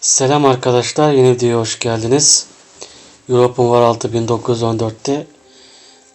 Selam arkadaşlar, yeni videoya hoş geldiniz. European War 6 1914'te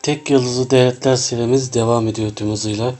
tek yıldızlı devletler serimiz devam ediyor tüm hızıyla.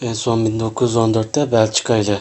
En son 1914'te Belçika ile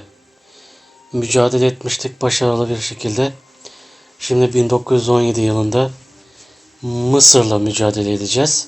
mücadele etmiştik başarılı bir şekilde. Şimdi 1917 yılında Mısır'la mücadele edeceğiz.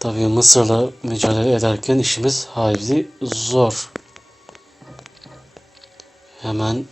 Tabii Mısır'la mücadele ederken işimiz hayli zor. Hemen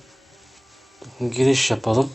giriş yapalım.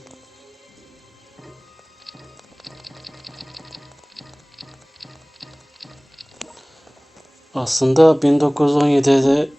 Aslında 1917'de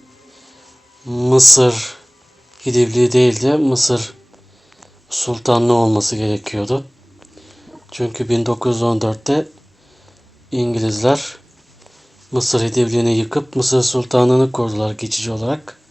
Mısır Hidivli değil de Mısır Sultanlığı olması gerekiyordu. Çünkü 1914'te İngilizler Mısır Hidivliğini yıkıp Mısır Sultanlığını kurdular geçici olarak.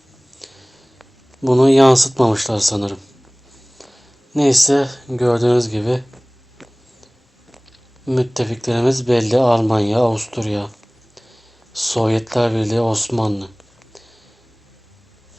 Bunu yansıtmamışlar sanırım. Neyse gördüğünüz gibi müttefiklerimiz belli. Almanya, Avusturya, Sovyetler Birliği, Osmanlı,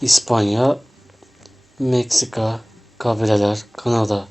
İspanya, Meksika, kabileler, Kanada,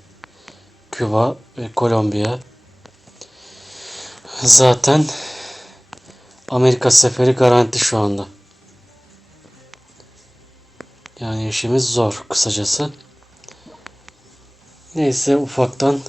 Küba ve Kolombiya. Zaten Amerika seferi garanti şu anda. Yani işimiz zor kısacası. Neyse ufaktan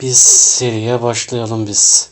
biz seriye başlayalım biz.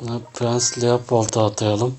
Buna Prens Leopold'a atayalım.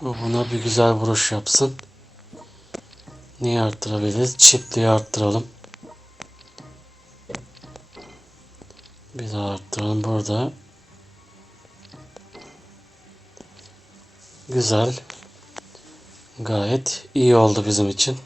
Buna bir güzel vuruş yapsın. Neyi arttırabiliriz? Çiftliği arttıralım. Bir daha arttıralım burada. Güzel. Gayet iyi oldu bizim için.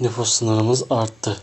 Nüfus sınırımız arttı.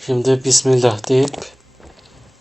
Şimdi Bismillah deyip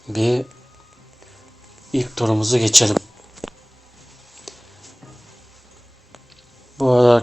bir ilk turumuzu geçelim.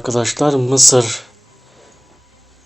Arkadaşlar Mısır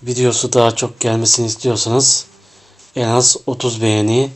videosu daha çok gelmesini istiyorsanız en az 30 beğeni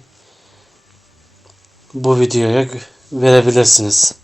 bu videoya verebilirsiniz.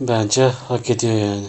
Bence hak ediyor yani.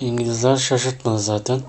İngilizler şaşırtmadı zaten.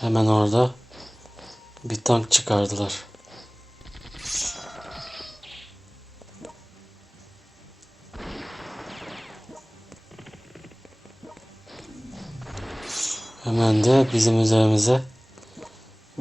Hemen orada bir tank çıkardılar. Hemen de bizim üzerimize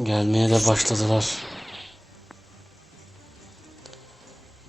gelmeye de başladılar.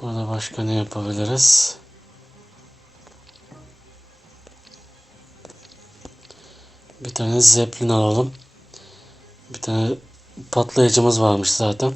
Burada başka ne yapabiliriz? Bir tane zeplin alalım. Bir tane patlayıcımız varmış zaten.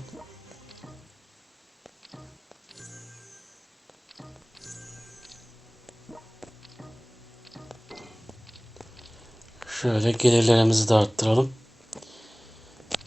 Şöyle gelirlerimizi de arttıralım.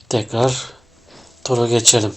Tekrar tura geçelim.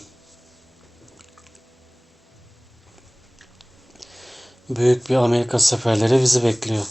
Büyük bir Amerika seferleri bizi bekliyor.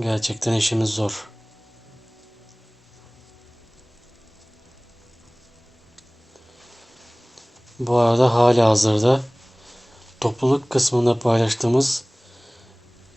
Gerçekten işimiz zor. Bu arada hala hazırda topluluk kısmında paylaştığımız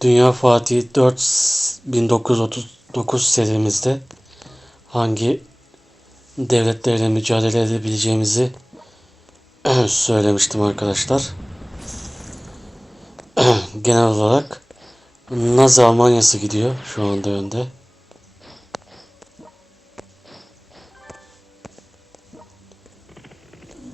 Dünya Fatih 4 1939 serimizde hangi devletlerle mücadele edebileceğimizi söylemiştim arkadaşlar. Genel olarak Nazi Almanyası gidiyor şu anda önde.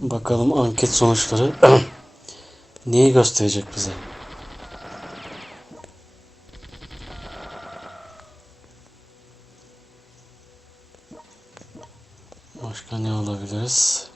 Bakalım anket sonuçları neyi gösterecek bize? Başka ne alabiliriz?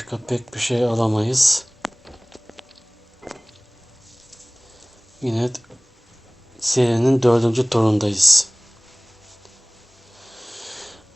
Başka pek bir şey alamayız. Yine serinin dördüncü turundayız.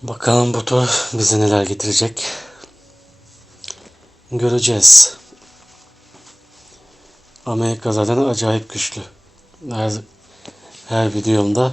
Bakalım bu tur bize neler getirecek. Göreceğiz. Amerika zaten acayip güçlü. Her, her videomda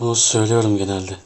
bunu söylüyorum genelde.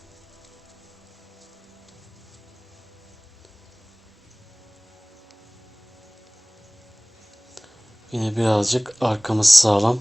Yine birazcık arkamız sağlam.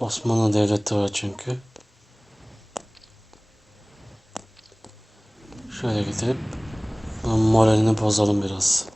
Osmanlı Devleti var çünkü. Şöyle getirip bunun moralini bozalım biraz.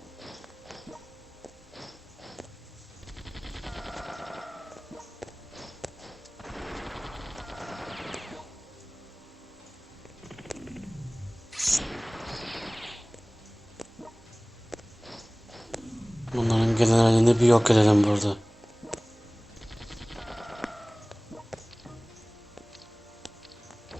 Bunların generalini bir yok edelim burada.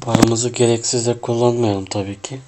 Paramızı gereksiz de kullanmayalım tabii ki.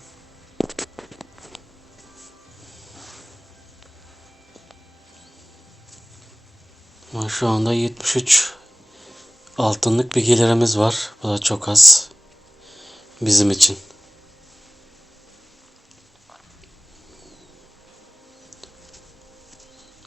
Ama şu anda 73 altınlık bir gelirimiz var. Bu da çok az. Bizim için.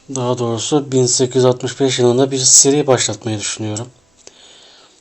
Daha doğrusu 1865 yılında bir seri başlatmayı düşünüyorum.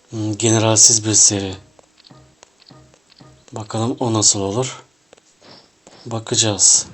Hmm, Generalsiz bir seri. Bakalım o nasıl olur. Bakacağız.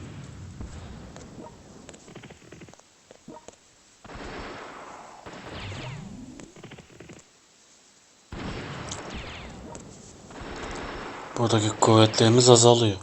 Buradaki kuvvetlerimiz azalıyor.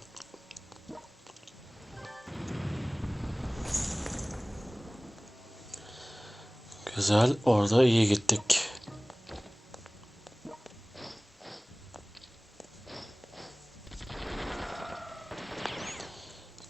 Güzel. Orada iyi gittik.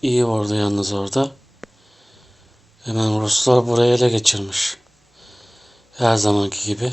İyi orada yalnız orada. Hemen Ruslar burayı ele geçirmiş. Her zamanki gibi.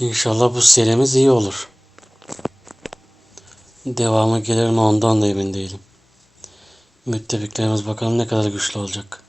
İnşallah bu serimiz iyi olur. Devamı gelir mi ondan da emin değilim. Müttefiklerimiz bakalım ne kadar güçlü olacak.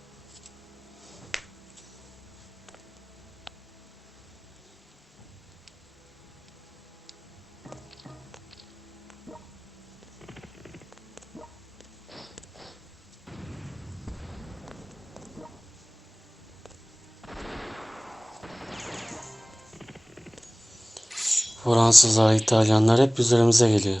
Fransızlar, İtalyanlar hep üzerimize geliyor.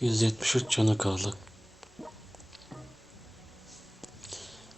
Yüz yetmiş üç canı kaldı.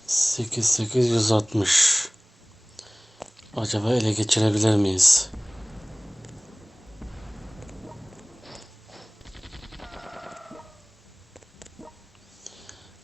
Sekiz sekiz yüz altmış. Acaba ele geçirebilir miyiz?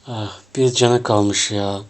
Ah, bir canı kalmış ya.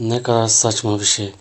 Ne kadar saçma bir şey.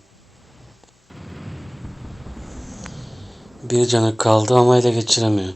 Bir canı kaldı ama ele geçiremiyor.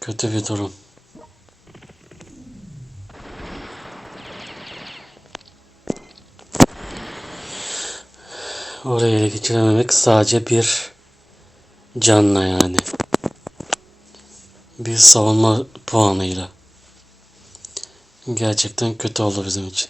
Kötü bir durum. Orayı ele geçirememek sadece bir canla yani. Bir savunma puanıyla. Gerçekten kötü oldu bizim için.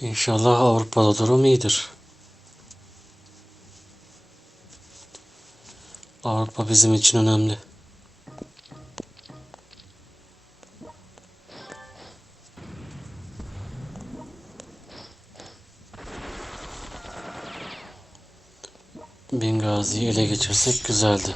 İnşallah Avrupa'da durum iyidir. Avrupa bizim için önemli. Bengazi'yi ele geçirsek güzeldi.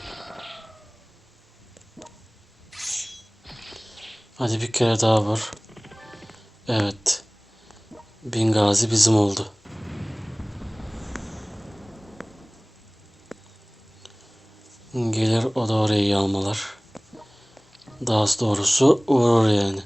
Hadi bir kere daha vur. Evet. Bengazi bizim oldu. Gelir o da orayı yağmalar. Daha doğrusu vurur yani.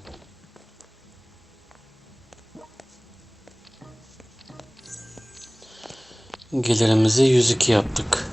Gelirimizi 102 yaptık.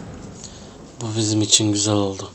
Bu bizim için güzel oldu.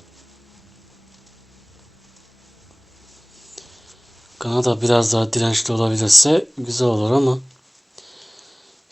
Kanada biraz daha dirençli olabilirse güzel olur ama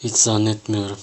hiç zannetmiyorum.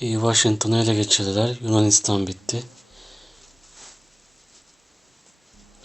İyi Washington'ı ele geçirdiler. Yunanistan bitti.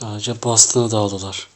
Ayrıca Boston'ı da aldılar.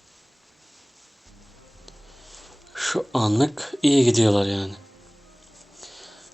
Şu anlık iyi gidiyorlar yani.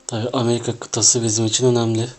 Tabi Amerika kıtası bizim için önemli.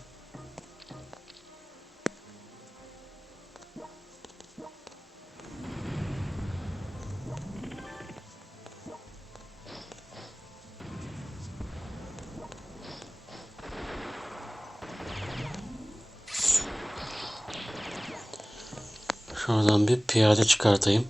Piyade çıkartayım.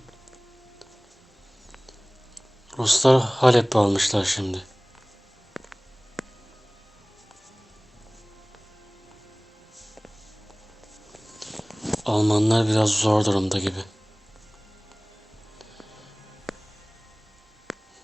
Ruslar Halep almışlar şimdi. Almanlar biraz zor durumda gibi.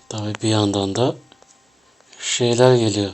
Tabi bir yandan da şeyler geliyor.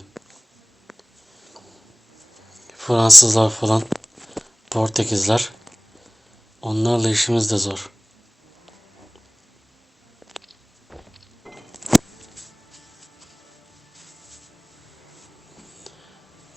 Fransızlar falan, Portekizler. Onlarla işimiz de zor.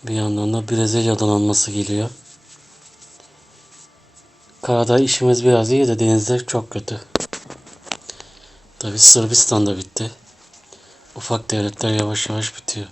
Bir yandan da Brezilya'dan alması geliyor. Karada işimiz biraz iyi de denizde çok kötü. Tabi Sırbistan da bitti. Ufak devletler yavaş yavaş bitiyor.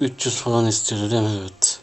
300 falan istiyor değil mi? Evet.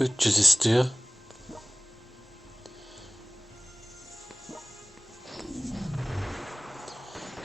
300 istiyor.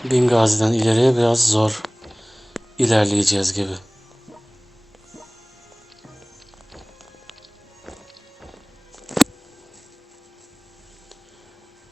Bingazi'den ileriye biraz zor ilerleyeceğiz gibi.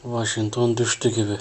Washington düştü gibi.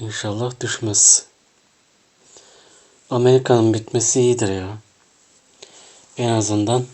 İnşallah düşmez. Amerika'nın bitmesi iyidir ya. En azından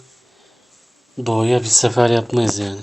doğuya bir sefer yapmayız yani.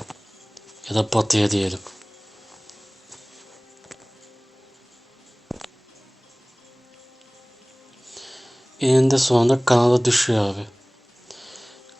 Ya da batıya diyelim. Eninde sonunda Kanada düşüyor abi.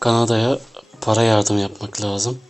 Kanada'ya para yardım yapmak lazım.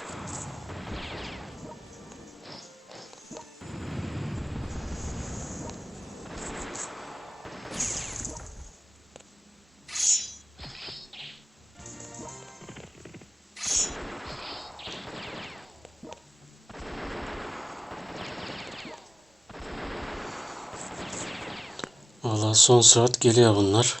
Son sürat geliyor bunlar.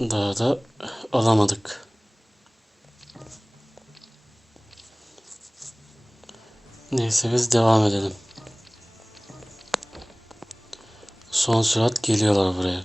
Daha da alamadık. Neyse biz devam edelim. Son sürat geliyorlar buraya.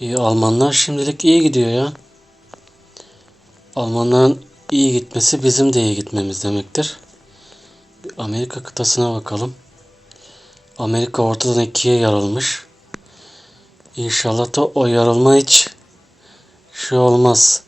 İyi Almanlar şimdilik iyi gidiyor ya. Almanların iyi gitmesi bizim de iyi gitmemiz demektir. Amerika kıtasına bakalım. Amerika ortadan ikiye yarılmış. İnşallah da o yarılma hiç şey olmaz.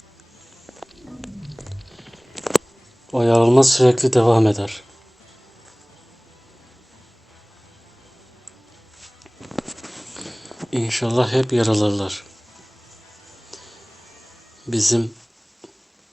O yarılma sürekli devam eder. İnşallah hep yaralırlar. Bizim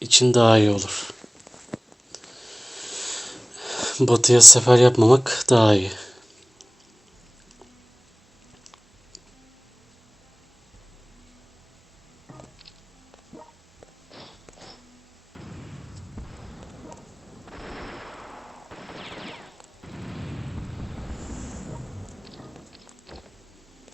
için daha iyi olur. Batıya sefer yapmamak daha iyi.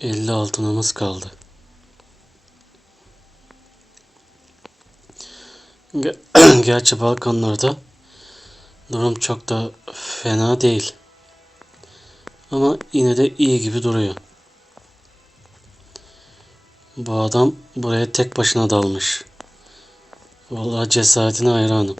50 altınımız kaldı. Ge- Gerçi Balkanlarda durum çok da fena değil. Ama yine de iyi gibi duruyor. Bu adam buraya tek başına dalmış. Vallahi cesaretine hayranım.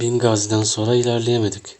Bingazi'den sonra ilerleyemedik.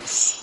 Hiç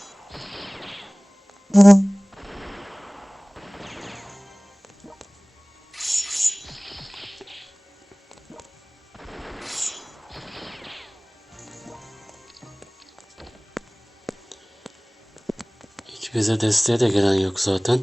bize desteğe de gelen yok zaten.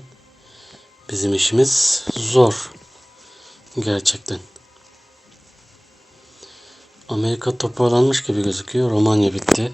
Bizim işimiz zor. Gerçekten. Amerika toparlanmış gibi gözüküyor. Romanya bitti.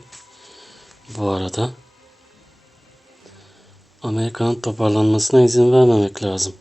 Bu arada. Amerika'nın toparlanmasına izin vermemek lazım.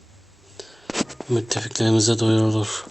Müttefiklerimize duyurulur.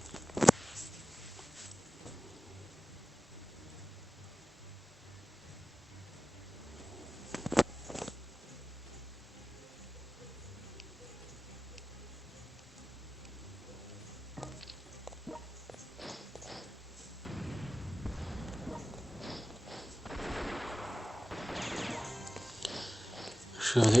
Şöyle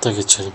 hatta geçelim.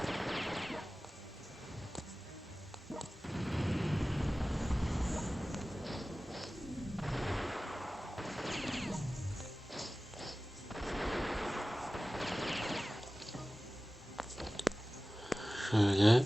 Şöyle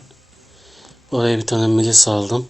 oraya bir tane milis aldım.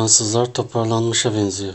Fransızlar toparlanmışa benziyor.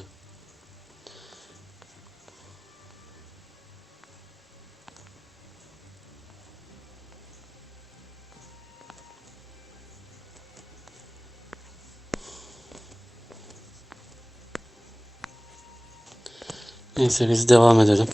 Neyse biz devam edelim.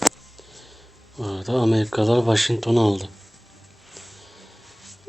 Bu arada Amerikalılar Washington'u aldı.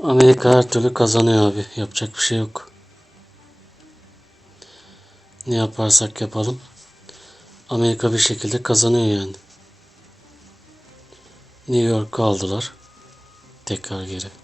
Amerika her türlü kazanıyor abi. Yapacak bir şey yok. Ne yaparsak yapalım. Amerika bir şekilde kazanıyor yani. New York'u aldılar. Tekrar geri.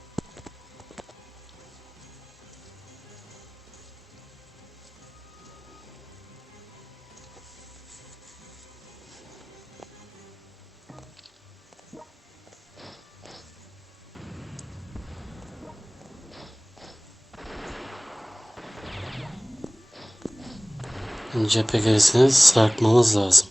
Cephe gerisini sarkmamız lazım.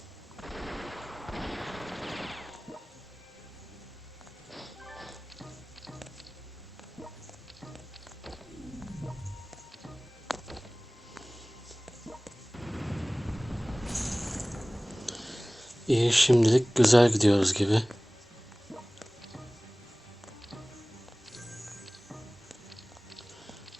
İyi şimdilik güzel gidiyoruz gibi.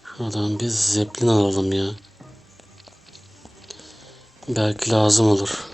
Şuradan bir zeplin alalım ya. Belki lazım olur.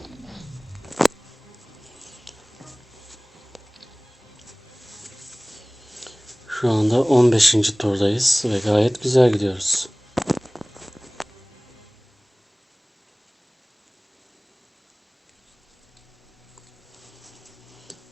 Şu anda 15. turdayız ve gayet güzel gidiyoruz.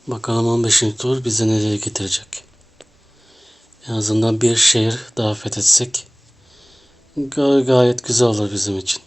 Bakalım 15. tur bizi nereye getirecek. En azından bir şehir daha fethetsek ga- gayet güzel olur bizim için.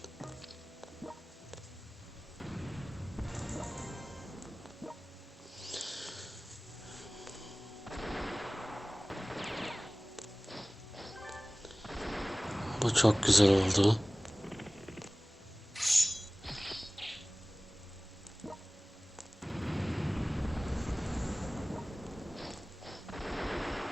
Çok güzel oldu.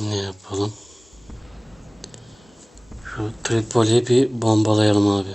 Ne yapalım? Şu Tripoli'yi bir bombalayalım abi.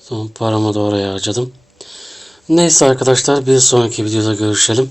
Son paramı da oraya harcadım. Neyse arkadaşlar bir sonraki videoda görüşelim.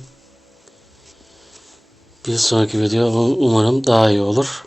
Bir sonraki video umarım daha iyi olur.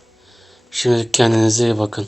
Şimdilik kendinize iyi bakın.